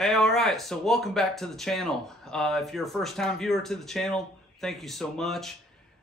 Hey, all right, so welcome back to the channel. Uh, if you're a first time viewer to the channel, thank you so much.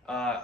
Uh,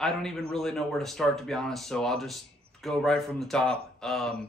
I don't even really know where to start, to be honest, so I'll just go right from the top. Um,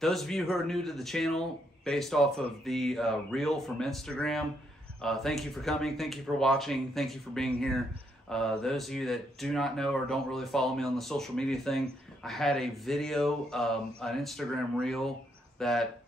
those of you who are new to the channel, based off of the uh, reel from Instagram, uh, thank you for coming, thank you for watching, thank you for being here. Uh, those of you that do not know or don't really follow me on the social media thing, I had a video, um, an Instagram reel that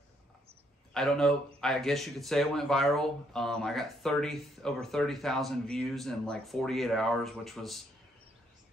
I don't know. I guess you could say it went viral. Um, I got 30 over 30,000 views in like 48 hours, which was,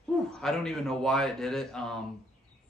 whew, I don't even know why it did it. Um,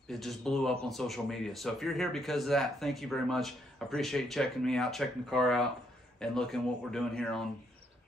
it just blew up on social media. So if you're here because of that, thank you very much. I appreciate checking me out, checking the car out, and looking what we're doing here on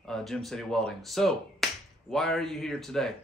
uh, Gem City Welding. So why are you here today?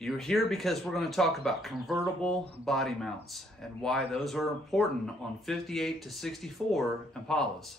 You're here because we're going to talk about convertible body mounts and why those are important on 58 to 64 Impalas.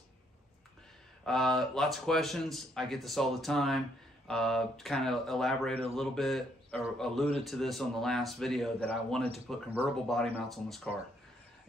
Uh, lots of questions. I get this all the time. Uh, kind of elaborated a little bit or alluded to this on the last video that I wanted to put convertible body mounts on this car.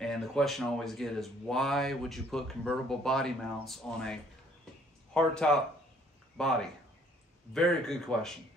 And the question I always get is why would you put convertible body mounts on a hardtop body? Very good question.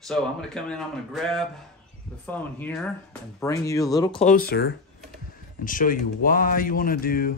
So I'm gonna come in, I'm gonna grab the phone here and bring you a little closer and show you why you wanna do,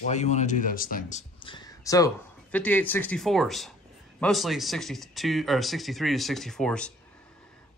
why you wanna do those things. So 5864s, mostly 62 or 63 to 64s,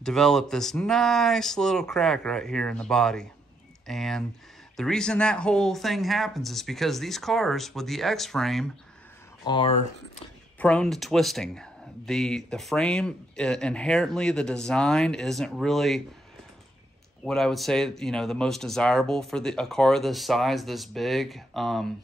develop this nice little crack right here in the body. And the reason that whole thing happens is because these cars with the X-frame are prone to twisting the the frame inherently the design isn't really what I would say you know the most desirable for the a car this size this big. Um,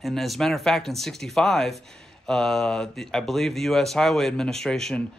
and as a matter of fact in 65 uh, the, I believe the US Highway Administration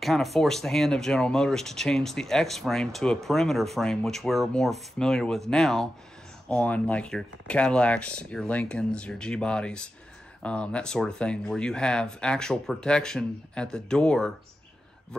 kind of forced the hand of General Motors to change the X frame to a perimeter frame which we're more familiar with now on like your Cadillacs your Lincolns your G bodies um, that sort of thing, where you have actual protection at the door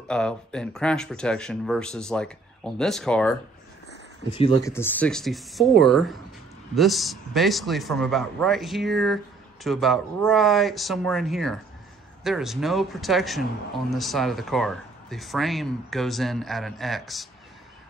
uh, and crash protection versus like on this car, if you look at the 64, this basically from about right here to about right somewhere in here, there is no protection on this side of the car. The frame goes in at an X.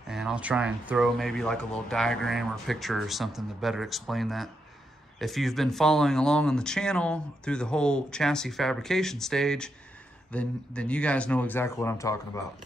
And I'll try and throw maybe like a little diagram or picture or something to better explain that. If you've been following along on the channel through the whole chassis fabrication stage, then, then you guys know exactly what I'm talking about.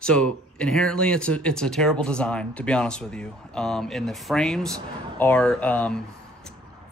So inherently, it's a it's a terrible design, to be honest with you. Um, and the frames are, um,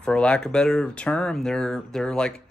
for lack of a better term, they're they're like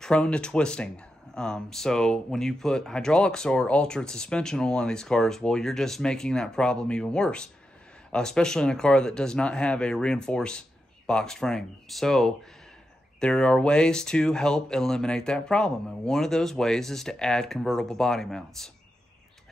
prone to twisting. Um, so when you put hydraulics or altered suspension on one of these cars, well, you're just making that problem even worse especially in a car that does not have a reinforced boxed frame. So there are ways to help eliminate that problem. And one of those ways is to add convertible body mounts.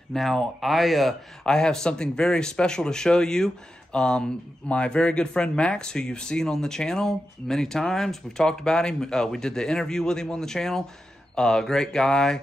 Now, I, uh, I have something very special to show you. Um, my very good friend Max, who you've seen on the channel many times, we've talked about him. Uh, we did the interview with him on the channel. Uh, great guy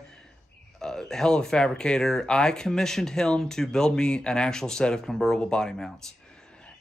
uh, hell of a fabricator. I commissioned him to build me an actual set of convertible body mounts.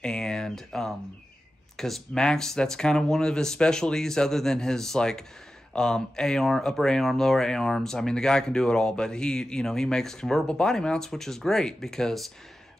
And because um, Max, that's kind of one of his specialties other than his like um, A-arm, upper A-arm, lower A-arms. I mean, the guy can do it all, but he, you know, he makes convertible body mounts, which is great because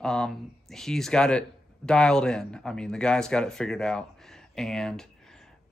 um, he's got it dialed in. I mean, the guy's got it figured out. And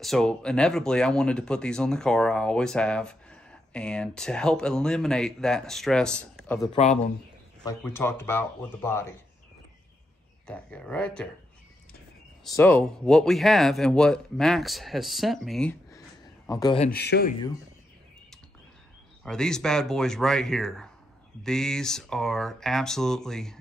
so inevitably I wanted to put these on the car. I always have and to help eliminate that stress of the problem like we talked about with the body. That guy right there. So what we have and what Max has sent me, I'll go ahead and show you, are these bad boys right here. These are absolutely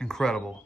incredible.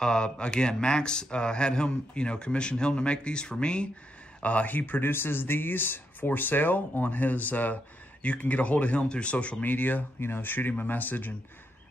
Uh, again, Max uh, had him, you know, commissioned him to make these for me. Uh, he produces these for sale on his uh, you can get a hold of him through social media, you know, shoot him a message and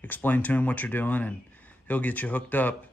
explain to him what you're doing and he'll get you hooked up.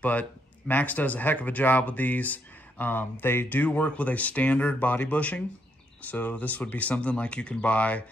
But Max does a heck of a job with these. Um, they do work with a standard body bushing. So this would be something like you can buy,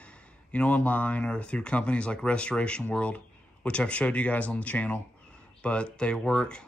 you know, online or through companies like Restoration World, which I've showed you guys on the channel. But they work,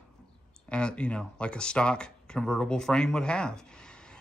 at, you know, like a stock convertible frame would have.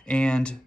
And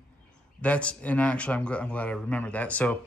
that's, and actually I'm, I'm glad I remember that. So,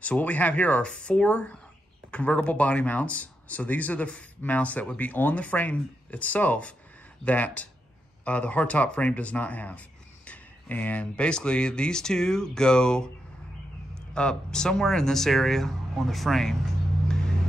so what we have here are four convertible body mounts. So these are the mounts that would be on the frame itself that uh, the hardtop frame does not have. And basically these two go up somewhere in this area on the frame.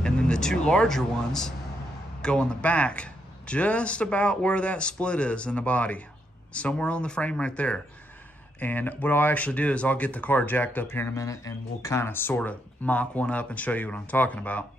And then the two larger ones go on the back, just about where that split is in the body, somewhere on the frame right there. And what I'll actually do is I'll get the car jacked up here in a minute and we'll kind of sort of mock one up and show you what I'm talking about.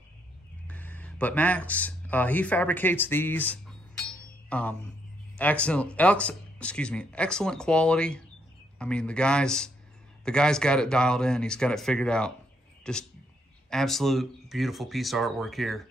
But Max, uh, he fabricates these um, excellent, ex, excuse me, excellent quality. I mean, the guy's, the guy's got it dialed in. He's got it figured out. Just absolute beautiful piece of artwork here.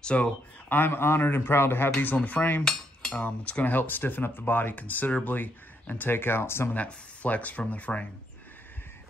So I'm honored and proud to have these on the frame. Um, it's going to help stiffen up the body considerably and take out some of that flex from the frame.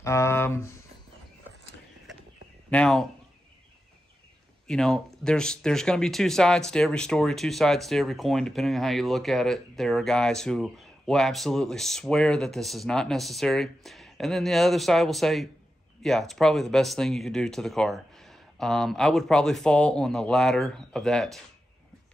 Um, now, you know, there's there's going to be two sides to every story, two sides to every coin, depending on how you look at it. There are guys who will absolutely swear that this is not necessary. And then the other side will say, yeah, it's probably the best thing you could do to the car. Um, I would probably fall on the latter of that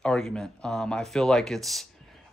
argument. Um, I feel like it's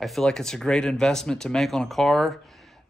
I feel like it's a great investment to make on a car,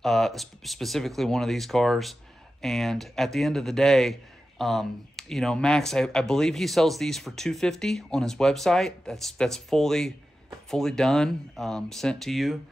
uh, specifically one of these cars. And at the end of the day, um, you know, Max, I, I believe he sells these for 250 on his website. That's that's fully fully done, um, sent to you.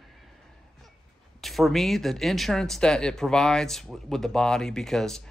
For me, the insurance that it provides with the body, because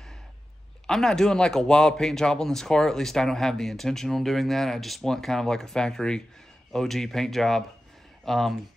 I'm not doing like a wild paint job on this car. At least I don't have the intention on doing that. I just want kind of like a factory OG paint job. Um,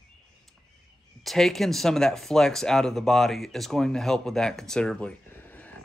taking some of that flex out of the body is going to help with that considerably.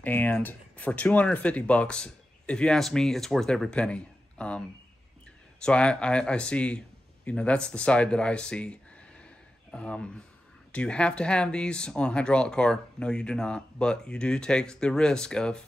And for 250 bucks, if you ask me, it's worth every penny. Um, so I, I, I, see, you know, that's the side that I see. Um, do you have to have these on a hydraulic car? No, you do not. But you do take the risk of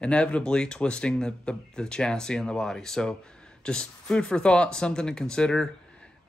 inevitably twisting the, the, the chassis and the body. So just food for thought, something to consider.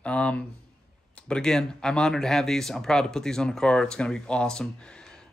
Um, but again, I'm honored to have these. I'm proud to put these on the car. It's going to be awesome.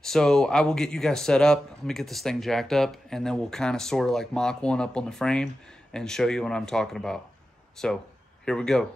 So I will get you guys set up. Let me get this thing jacked up, and then we'll kind of sort of like mock one up on the frame and show you what I'm talking about. So here we go.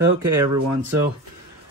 Okay, everyone. So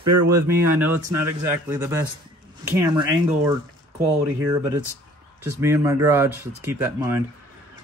bear with me. I know it's not exactly the best camera angle or quality here, but it's just me in my garage. Let's keep that in mind.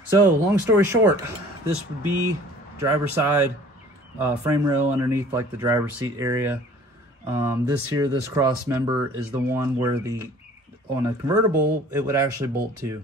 So long story short, this would be driver side uh, frame rail underneath like the driver's seat area. Um, this here, this cross member is the one where the, on a convertible, it would actually bolt to.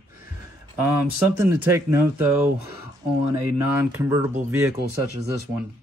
Um, something to take note though, on a non-convertible vehicle such as this one,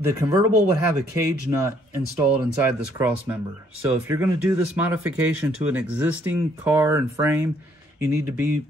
the convertible would have a cage nut installed inside this cross member. So if you're going to do this modification to an existing car and frame, you need to be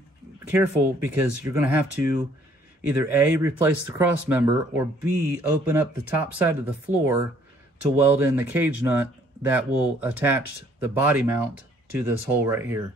careful because you're going to have to either A, replace the cross member, or B, open up the top side of the floor to weld in the cage nut that will attach the body mount to this hole right here.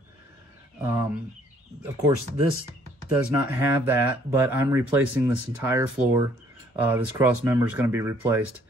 Um, of course, this does not have that, but I'm replacing this entire floor uh, this cross member is going to be replaced.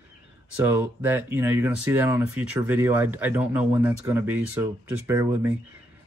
So that, you know, you're going to see that on a future video. I, I don't know when that's going to be, so just bear with me.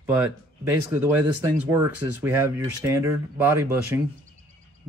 But basically the way this thing works is we have your standard body bushing,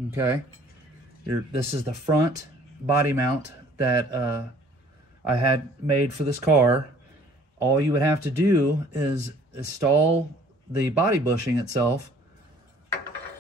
okay? Your, this is the front body mount that uh, I had made for this car. All you would have to do is install the body bushing itself,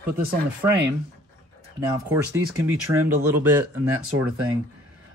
put this on the frame, now, of course, these can be trimmed a little bit and that sort of thing.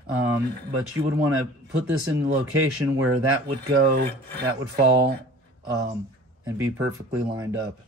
Um, but you would want to put this in the location where that would go, that would fall, um, and be perfectly lined up.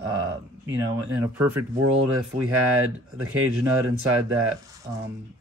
Uh, you know, in a perfect world, if we had the cage nut inside that, um,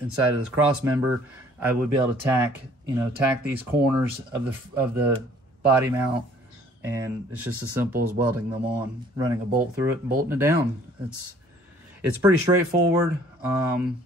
inside of this cross member, I would be able to tack, you know, tack these corners of the of the body mount, and it's just as simple as welding them on, running a bolt through it, and bolting it down. It's it's pretty straightforward. Um,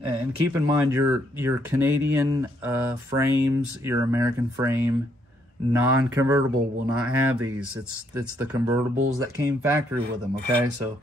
and keep in mind your your Canadian uh, frames, your American frame, non-convertible will not have these. It's it's the convertibles that came factory with them, okay? So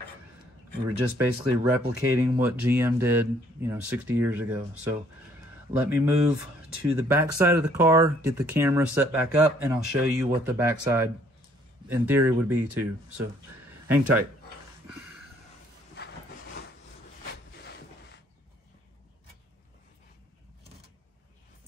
we're just basically replicating what GM did, you know, 60 years ago. So let me move to the back side of the car, get the camera set back up, and I'll show you what the backside in theory would be too. So hang tight.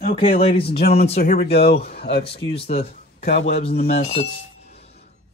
Okay, ladies and gentlemen, so here we go. Uh, excuse the cobwebs and the mess. It's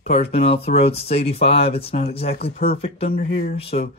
car's been off the road since 85. It's not exactly perfect under here. So,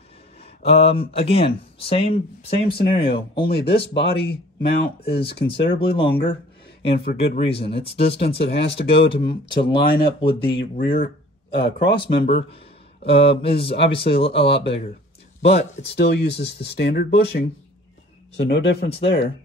um, again, same same scenario. Only this body mount is considerably longer, and for good reason. Its distance it has to go to to line up with the rear uh, cross member uh, is obviously a lot bigger, but it still uses the standard bushing, so no difference there.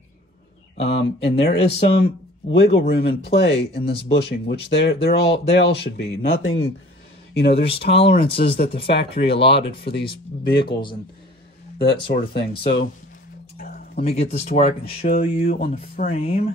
Um, and there is some wiggle room and play in this bushing, which they're they're all they all should be. Nothing, you know, there's tolerances that the factory allotted for these vehicles and that sort of thing. So let me get this to where I can show you on the frame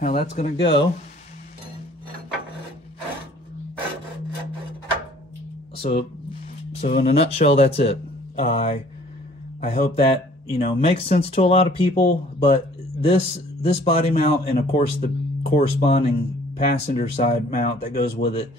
how that's going to go. So, so in a nutshell, that's it. I, I hope that you know makes sense to a lot of people, but this this body mount and of course the corresponding passenger side mount that goes with it,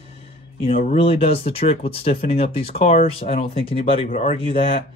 you know, really does the trick with stiffening up these cars. I don't think anybody would argue that.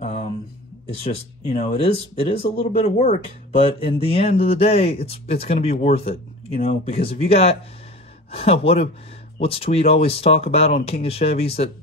Um, it's just, you know, it is it is a little bit of work, but in the end of the day, it's it's going to be worth it, you know, because if you got what a, what's Tweed always talk about on King of Chevys that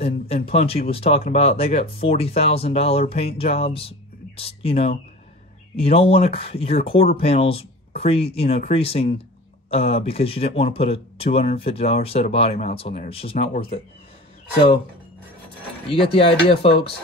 and and Punchy was talking about, they got forty thousand dollar paint jobs, you know you don't want to your quarter panels cre you know creasing uh, because you didn't want to put a $250 set of body mounts on there. It's just not worth it. So you get the idea, folks.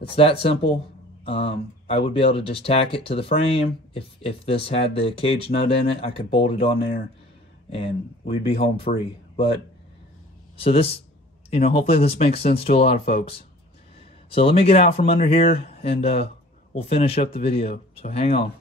It's that simple. Um, I would be able to just tack it to the frame. If, if this had the cage nut in it, I could bolt it on there and we'd be home free. But so this, you know, hopefully this makes sense to a lot of folks. So let me get out from under here and uh, we'll finish up the video. So hang on.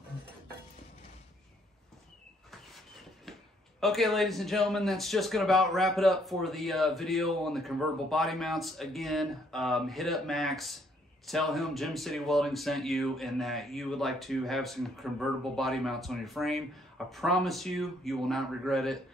Okay, ladies and gentlemen, that's just going to about wrap it up for the uh, video on the convertible body mounts. Again, um, hit up Max, tell him Gem City Welding sent you and that you would like to have some convertible body mounts on your frame. I promise you, you will not regret it.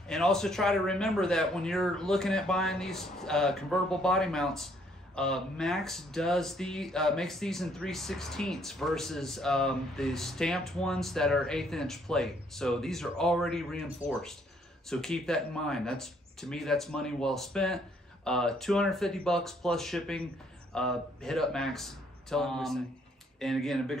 And also try to remember that when you're looking at buying these uh, convertible body mounts, uh, Max does the uh, makes these in 3 16ths versus um, the stamped ones that are eighth inch plate. So these are already reinforced. So keep that in mind. That's to me that's money well spent. Uh, 250 bucks plus shipping. Uh, hit up Max. Tell him um, And again, a big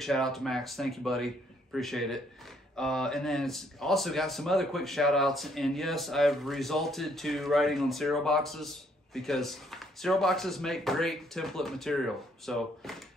shout out to Max. Thank you, buddy. Appreciate it. Uh, and then it's also got some other quick shout outs. And yes, I've resulted to writing on cereal boxes because cereal boxes make great template material. So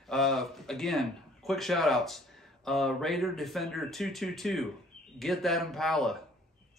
uh, again, quick shout outs. Uh, Raider Defender 222, get that Impala.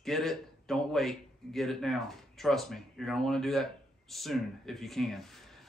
Get it, don't wait, get it now. Trust me, you're gonna wanna do that soon if you can.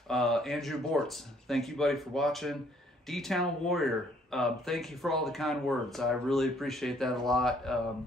Uh, Andrew Bortz, thank you buddy for watching. D-Town Warrior, uh, thank you for all the kind words. I really appreciate that a lot. Um,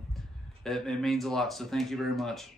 it, it means a lot, so thank you very much.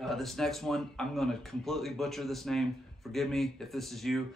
Uh, this next one, I'm going to completely butcher this name. Forgive me if this is you.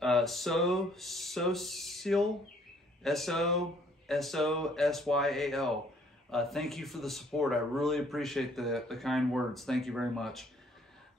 Uh, so, Social, S-O-S-O-S-Y-A-L. Uh, thank you for the support. I really appreciate the, the kind words. Thank you very much.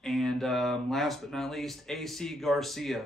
And um, last but not least, AC Garcia.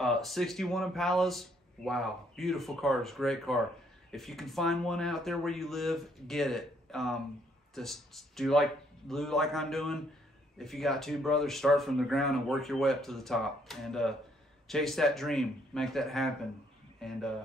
Uh, 61 Impalas. Wow. Beautiful cars. Great car. If you can find one out there where you live, get it. Um, just do like do like I'm doing. If you got two brothers, start from the ground and work your way up to the top. And uh, chase that dream. Make that happen. And uh,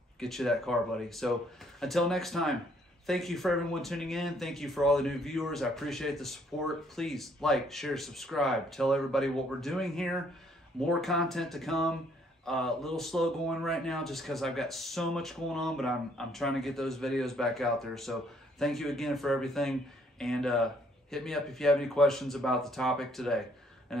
get you that car, buddy. So until next time, thank you for everyone tuning in. Thank you for all the new viewers. I appreciate the support. Please like, share, subscribe. Tell everybody what we're doing here. More content to come. A uh, little slow going right now just because I've got so much going on, but I'm, I'm trying to get those videos back out there. So thank you again for everything. And uh, hit me up if you have any questions about the topic today. And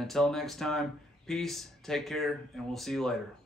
until next time, peace, take care, and we'll see you later.